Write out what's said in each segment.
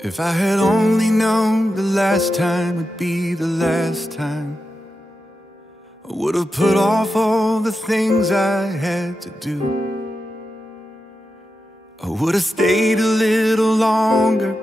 If I had only known the last time would be the last time, I would have put off all the things I had to do. I would have stayed a little longer,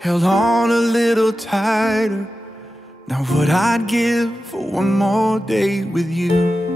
held on a little tighter. Now, what I'd give for one more day with you.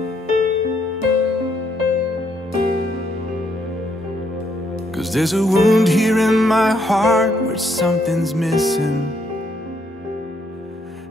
Cause there's a wound here in my heart where something's missing.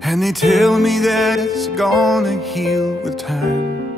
And they tell me that it's gonna heal with time.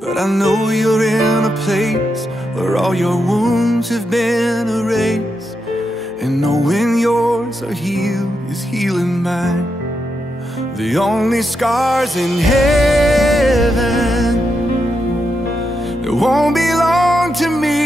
But I know you're in a place where all your wounds have been erased. And knowing yours are healed is healing mine. The only scars in heaven that won't belong to me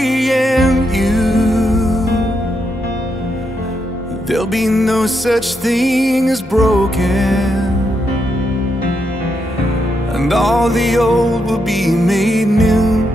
There'll be no such thing as broken. And all the old will be made new.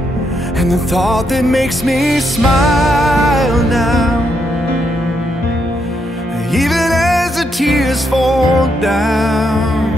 And the thought that makes me smile now, even as the tears fall down,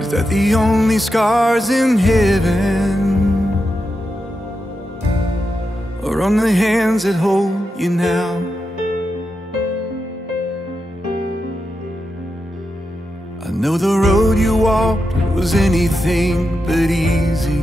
is that the only scars in heaven are on the hands that hold you now. Know the road you walked was anything but easy.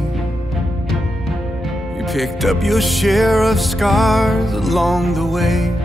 You picked up your share of scars along the way.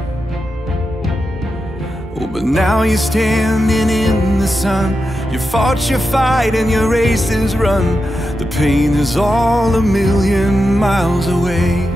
Oh, but now you're standing in the sun. You fought your fight and your race is run. The pain is all a million miles away.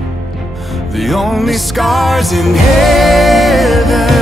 The only scars in heaven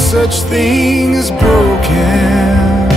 such thing as broken,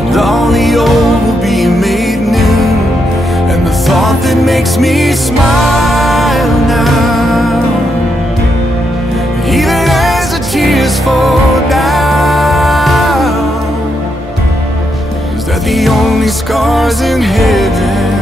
and all the old will be made new. And the thought that makes me smile now, even as the tears fall down, is that the only scars in heaven,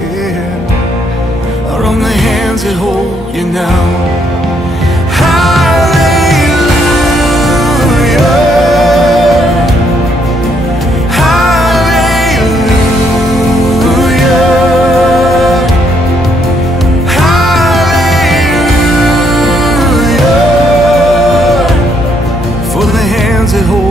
yeah, are on the hands that hold you now.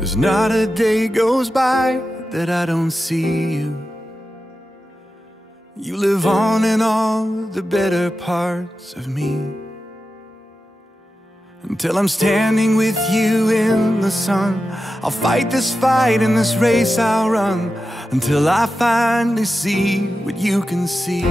There's not a day goes by that I don't see you. You live on in all the better parts of me. Until I'm standing with you in the sun, I'll fight this fight in this race I'll run until I finally see what you can see.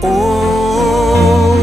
Oh,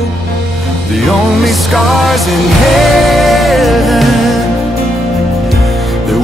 the only scars in heaven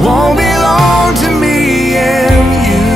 won't belong to me and you.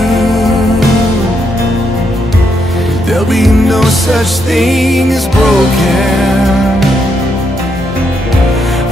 There'll be no such thing as broken.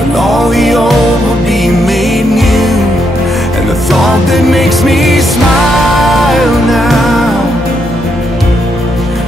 And all the old will be made new. And the thought that makes me smile now.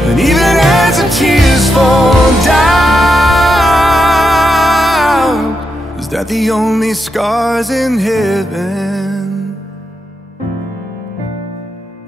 And even as the tears fall down, that the only scars in heaven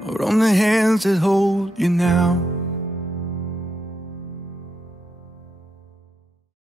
are on the hands that hold you now?